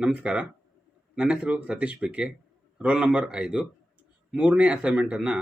ನಮಸ್ಕಾರ. ನನ್ನ ಹೆಸರು ಸತೀಶ್ ಪಿಕೆ. ರೋಲ್ ನಂಬರ್ ಐದು. ಮೂರನೇ ಅಸೈನ್ಮೆಂಟನ್ನು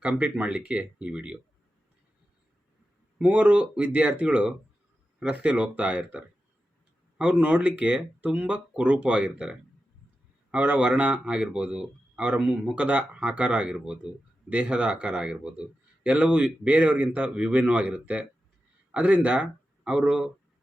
ಕಂಪ್ಲೀಟ್ ಮಾಡಲಿಕ್ಕೆ ಈ ವಿಡಿಯೋ ಮೂವರು ವಿದ್ಯಾರ್ಥಿಗಳು ರಸ್ತೆಯಲ್ಲಿ ಹೋಗ್ತಾ ಇರ್ತಾರೆ. ಅವ್ರು ನೋಡಲಿಕ್ಕೆ ತುಂಬ ಕುರೂಪವಾಗಿರ್ತಾರೆ. ಅವರ ವರ್ಣ ಆಗಿರ್ಬೋದು, ಅವರ ಮುಖದ ಆಕಾರ ಆಗಿರ್ಬೋದು, ದೇಹದ ಆಕಾರ ಆಗಿರ್ಬೋದು, ಎಲ್ಲವೂ ಬೇರೆಯವ್ರಿಗಿಂತ ವಿಭಿನ್ನವಾಗಿರುತ್ತೆ. ಅದರಿಂದ ಅವರು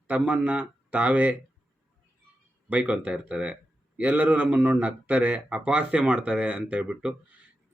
ತಮ್ಮನ್ನು ತಾವೇ ಬೈಕೊತಾ ಇರ್ತಾರೆ. ಎಲ್ಲರೂ ನಮ್ಮನ್ನು ನೋಡಿ ನಗ್ತಾರೆ, ಅಪಹಾಸ್ಯ ಮಾಡ್ತಾರೆ ಅಂತ ಹೇಳ್ಬಿಟ್ಟು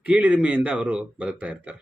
ಕೀಳಿರಿಮೆಯಿಂದ ಅವರು ಬದುಕ್ತಾ ಇರ್ತಾರೆ.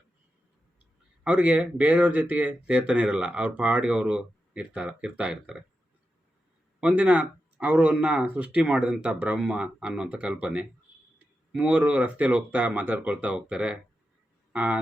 ಅವರಿಗೆ ಬೇರೆಯವ್ರ ಜೊತೆಗೆ ಸೇರ್ತಾನೆ ಇರಲ್ಲ, ಅವ್ರ ಪಾಡಿಗೆ ಅವರು ಇರ್ತಾರ, ಇರ್ತಾ ಇರ್ತಾರೆ. ಒಂದಿನ ಅವರನ್ನ ಸೃಷ್ಟಿ ಮಾಡಿದಂಥ ಬ್ರಹ್ಮ ಅನ್ನುವಂಥ ಕಲ್ಪನೆ, ಮೂವರು ರಸ್ತೆಯಲ್ಲಿ ಹೋಗ್ತಾ ಮಾತಾಡ್ಕೊಳ್ತಾ ಹೋಗ್ತಾರೆ.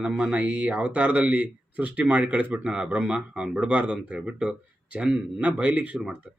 ನಮ್ಮನ್ನು ಈ ಅವತಾರದಲ್ಲಿ ಸೃಷ್ಟಿ ಮಾಡಿ ಕಳಿಸ್ಬಿಟ್ನಲ್ಲ ಬ್ರಹ್ಮ, ಅವ್ನು ಬಿಡಬಾರ್ದು ಅಂತ ಹೇಳ್ಬಿಟ್ಟು ಚೆನ್ನಾಗಿ ಬೈಲಿಕ್ಕೆ ಶುರು ಮಾಡ್ತಾರೆ.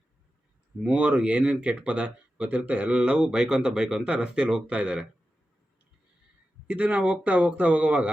ಮೂವರು ಏನೇನು ಕೆಟ್ಟ ಪದ ಗೊತ್ತಿರುತ್ತೆ, ಎಲ್ಲವೂ ಬೈಕೊಂತ ಬೈಕೊಂತ ರಸ್ತೆಯಲ್ಲಿ ಹೋಗ್ತಾ ಇದ್ದಾರೆ. ಇದನ್ನು ಹೋಗ್ತಾ ಹೋಗ್ತಾ ಹೋಗುವಾಗ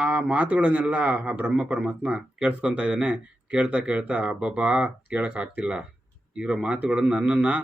ಆ ಮಾತುಗಳನ್ನೆಲ್ಲ ಆ ಬ್ರಹ್ಮ ಪರಮಾತ್ಮ ಕೇಳಿಸ್ಕೊತಾ ಇದ್ದಾನೆ. ಕೇಳ್ತಾ ಕೇಳ್ತಾ, ಅಬ್ಬಬ್ಬಾ ಕೇಳೋಕ್ಕಾಗ್ತಿಲ್ಲ ಇವರ ಮಾತುಗಳನ್ನು ನನ್ನನ್ನು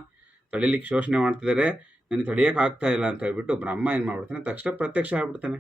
ತಡೀಲಿಕ್ಕೆ ಶೋಷಣೆ ಮಾಡ್ತಿದ್ದಾರೆ. ನನಗೆ ತಡೆಯೋಕೆ ಆಗ್ತಾ ಇಲ್ಲ ಅಂತ ಹೇಳ್ಬಿಟ್ಟು ಬ್ರಹ್ಮ ಏನು ಮಾಡ್ಬಿಡ್ತಾನೆ, ತಕ್ಷಣ ಪ್ರತ್ಯಕ್ಷ ಆಗ್ಬಿಡ್ತಾನೆ.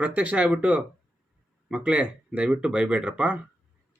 ಪ್ರತ್ಯಕ್ಷ ಆಗಿಬಿಟ್ಟು ಮಕ್ಕಳೇ ದಯವಿಟ್ಟು ಬೈಬೇಡ್ರಪ್ಪ.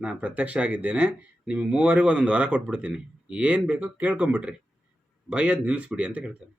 ನಾನು ಪ್ರತ್ಯಕ್ಷ ಆಗಿದ್ದೇನೆ, ನಿಮಗೆ ಮೂವರಿಗೂ ಒಂದೊಂದು ವರ ಕೊಟ್ಬಿಡ್ತೀನಿ. ಏನು ಬೇಕೋ ಕೇಳ್ಕೊಂಬಿಟ್ರಿ. ಬೈಯೋದು ನಿಲ್ಲಿಸ್ಬಿಡಿ ಅಂತ ಹೇಳ್ತಾನೆ.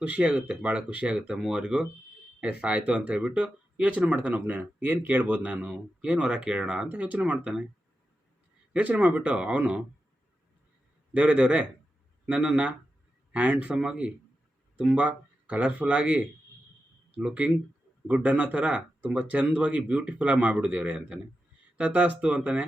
ಖುಷಿಯಾಗುತ್ತೆ, ಭಾಳ ಖುಷಿಯಾಗುತ್ತೆ ಮೂವರಿಗೂ. ಎಸ್ ಆಯಿತು ಅಂತ ಹೇಳ್ಬಿಟ್ಟು ಯೋಚನೆ ಮಾಡ್ತಾನೆ ಒಬ್ಬನೇ ಏನು ಕೇಳ್ಬೋದು ನಾನು? ಏನು ವರ ಕೇಳೋಣ ಅಂತ ಯೋಚನೆ ಮಾಡ್ತಾನೆ. ಯೋಚನೆ ಮಾಡಿಬಿಟ್ಟು ಅವನು, ದೇವರೇ ದೇವರೇ, ನನ್ನನ್ನು ಹ್ಯಾಂಡ್ಸಮ್ ಆಗಿ, ತುಂಬ ಕಲರ್ಫುಲ್ಲಾಗಿ ಲುಕಿಂಗ್ ಗುಡ್ ಅನ್ನೋ ಥರ, ತುಂಬ ಚಂದವಾಗಿ ಬ್ಯೂಟಿಫುಲ್ಲಾಗಿ ಮಾಡಿಬಿಡು ದೇವ್ರೆ ಅಂತಾನೆ. ತಥಾಸ್ತು ಅಂತಾನೆ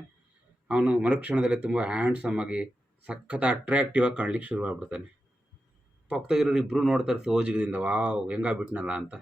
ಅವನು ಮರುಕ್ಷಣದಲ್ಲಿ ತುಂಬ ಹ್ಯಾಂಡ್ಸಮ್ ಆಗಿ ಸಖತ್ ಅಟ್ರಾಕ್ಟಿವ್ ಆಗಿ ಕಾಣ್ಲಿಕ್ಕೆ ಶುರು ಆಗ್ಬಿಡ್ತಾನೆ. ಪಕ್ಕದಾಗಿರೋರು ಇಬ್ಬರು ನೋಡ್ತಾರೆ ಸೋಜಿಗದಿಂದ, ವಾವ್, ಹೆಂಗಾಗ್ಬಿಟ್ನಲ್ಲ ಅಂತ.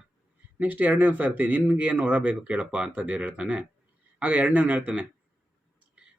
ನೆಕ್ಸ್ಟ್ ಎರಡನೇ ಸರ್ತಿ ನಿನ್ಗೆ ಏನು ಹೊರ ಬೇಕು ಕೇಳಪ್ಪ ಅಂತ ದೇವ್ರು ಹೇಳ್ತಾನೆ. ಆಗ ಎರಡನೇವ್ನು ಹೇಳ್ತಾನೆ,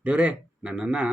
ದೇವ್ರೇ, ನನ್ನನ್ನು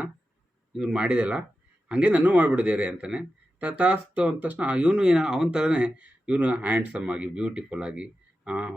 ಇವ್ನು ಮಾಡಿದೆಲ್ಲ, ಹಾಗೆ ನಾನು ಮಾಡಿಬಿಡು ದೇವ್ರೆ ಅಂತಾನೆ. ತಥಾಸ್ತು ಅಂದ ತಕ್ಷಣ ಇವನು ಏನೋ, ಅವನ ಥರನೇ ಇವನು ಹ್ಯಾಂಡ್ಸಮ್ ಆಗಿ ಬ್ಯೂಟಿಫುಲ್ ಆಗಿ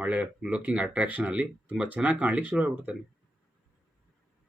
ಒಳ್ಳೆ ಲುಕಿಂಗ್ ಅಟ್ರಾಕ್ಷನಲ್ಲಿ ತುಂಬ ಚೆನ್ನಾಗಿ ಕಾಣ್ಲಿಕ್ಕೆ ಶುರು ಆಗ್ಬಿಡ್ತಾನೆ.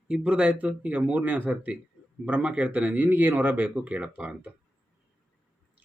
ಇಬ್ಬರದಾಯ್ತು ಈಗ ಮೂರನೇ ಸರ್ತಿ. ಬ್ರಹ್ಮ ಕೇಳ್ತಾನೆ, ನಿನಗೇನು ಹೊರ ಬೇಕು ಕೇಳಪ್ಪ ಅಂತ.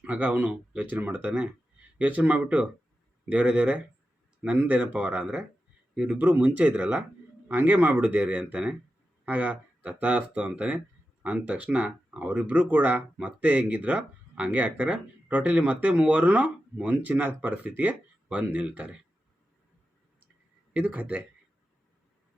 ಆಗ ಅವನು ಯೋಚನೆ ಮಾಡ್ತಾನೆ, ಯೋಚನೆ ಮಾಡಿಬಿಟ್ಟು, ದೇವರೇ ದೇವರೇ, ನನ್ನದೇನಪ್ಪ ವರ ಅಂದರೆ ಇವರಿಬ್ಬರು ಮುಂಚೆ ಇದ್ರಲ್ಲ, ಹಂಗೆ ಮಾಡಿಬಿಡು ದೇವ್ರಿ ಅಂತಾನೆ. ಆಗ ತಥಾಸ್ತು ಅಂತಾನೆ, ಅಂದ ತಕ್ಷಣ ಅವರಿಬ್ಬರು ಕೂಡ ಮತ್ತೆ ಹೆಂಗಿದ್ರೋ ಹಂಗೆ ಆಗ್ತಾರೆ. ಟೋಟಲಿ ಮತ್ತೆ ಮೂವರು ಮುಂಚಿನ ಪರಿಸ್ಥಿತಿಗೆ ಬಂದು ನಿಲ್ತಾರೆ. ಇದು ಕತೆ.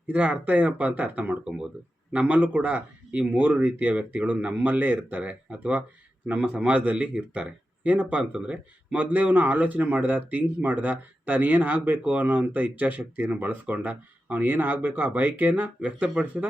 ಇದರ ಅರ್ಥ ಏನಪ್ಪ ಅಂತ ಅರ್ಥ ಮಾಡ್ಕೊಬೋದು. ನಮ್ಮಲ್ಲೂ ಕೂಡ ಈ ಮೂರು ರೀತಿಯ ವ್ಯಕ್ತಿಗಳು ನಮ್ಮಲ್ಲೇ ಇರ್ತಾರೆ ಅಥವಾ ನಮ್ಮ ಸಮಾಜದಲ್ಲಿ ಇರ್ತಾರೆ. ಏನಪ್ಪ ಅಂತಂದರೆ, ಮೊದಲೇ ಅವನು ಆಲೋಚನೆ ಮಾಡ್ದ ಥಿಂಕ್ ಮಾಡ್ದ, ತಾನು ಏನು ಆಗಬೇಕು ಅನ್ನೋವಂಥ ಇಚ್ಛಾಶಕ್ತಿಯನ್ನು ಬಳಸ್ಕೊಂಡ, ಅವನು ಏನು ಆಗಬೇಕು ಆ ಬಯಕೆಯನ್ನು ವ್ಯಕ್ತಪಡಿಸಿದ,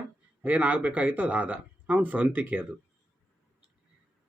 ಏನು ಆಗಬೇಕಾಗಿತ್ತು ಅದು ಆದ. ಅವನ ಸ್ವಂತಿಕೆ ಅದು.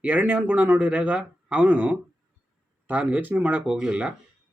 ಎರಡನೇವನ ಗುಣ ನೋಡಿದಾಗ ಅವನು ತಾನು ಯೋಚನೆ ಮಾಡೋಕ್ಕೆ ಹೋಗಲಿಲ್ಲ.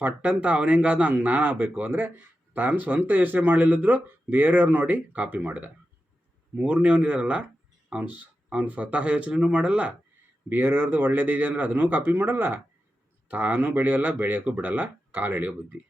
ಪಟ್ಟಂತ ಅವನೆಂಗಾದ ಹಂಗೆ ನಾನಾಗಬೇಕು ಅಂದರೆ ತಾನು ಸ್ವಂತ ಯೋಚನೆ ಮಾಡಲಿಲ್ಲದ್ರು ಬೇರೆಯವ್ರು ನೋಡಿ ಕಾಪಿ ಮಾಡಿದ. ಮೂರನೇವನಿದಾರಲ್ಲ ಅವನು ಅವನು ಸ್ವತಃ ಯೋಚನೆನೂ ಮಾಡಲ್ಲ ಬೇರೆಯವ್ರದ್ದು ಒಳ್ಳೇದಿದೆ ಅಂದರೆ ಅದನ್ನೂ ಕಾಪಿ ಮಾಡಲ್ಲ. ತಾನು ಬೆಳೆಯೋಲ್ಲ, ಬೆಳೆಯೋಕ್ಕೂ ಬಿಡಲ್ಲ ಕಾಲೆಳೆಯೋ ಬುದ್ಧಿ.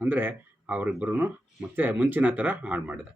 ಅಂದರೆ ಅವರಿಬ್ಬರೂ ಮತ್ತೆ ಮುಂಚಿನ ಥರ ಹಾಳು ಮಾಡಿದ.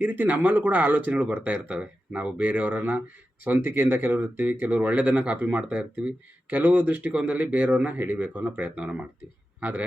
ಈ ರೀತಿ ನಮ್ಮಲ್ಲೂ ಕೂಡ ಆಲೋಚನೆಗಳು ಬರ್ತಾ ಇರ್ತವೆ. ನಾವು ಬೇರೆಯವರನ್ನು ಸ್ವಂತಿಕೆಯಿಂದ ಕೆಲವರು ಇರ್ತೀವಿ, ಕೆಲವರು ಒಳ್ಳೆಯದನ್ನು ಕಾಪಿ ಮಾಡ್ತಾ ಇರ್ತೀವಿ, ಕೆಲವು ದೃಷ್ಟಿಕೋನದಲ್ಲಿ ಬೇರೆಯವ್ರನ್ನ ಹೇಳಬೇಕು ಅನ್ನೋ ಪ್ರಯತ್ನವನ್ನು ಮಾಡ್ತೀವಿ. ಆದರೆ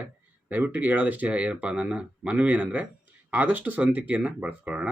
ದಯವಿಟ್ಟು ಹೇಳೋದಷ್ಟೇ ಏನಪ್ಪ ನನ್ನ ಮನವಿ ಏನಂದರೆ ಆದಷ್ಟು ಸ್ವಂತಿಕೆಯನ್ನು ಬಳಸ್ಕೊಳ್ಳೋಣ.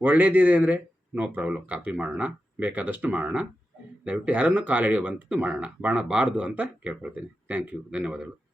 ಒಳ್ಳೇದಿದೆ ಅಂದರೆ ನೋ ಪ್ರಾಬ್ಲಮ್ ಕಾಪಿ ಮಾಡೋಣ, ಬೇಕಾದಷ್ಟು ಮಾಡೋಣ. ದಯವಿಟ್ಟು ಯಾರನ್ನು ಕಾಲೆಳೆಯುವಂಥದ್ದು ಮಾಡೋಣ ಮಾಡಬಾರ್ದು ಅಂತ ಕೇಳ್ಕೊಳ್ತೀನಿ. ಥ್ಯಾಂಕ್ ಯು ಧನ್ಯವಾದಗಳು.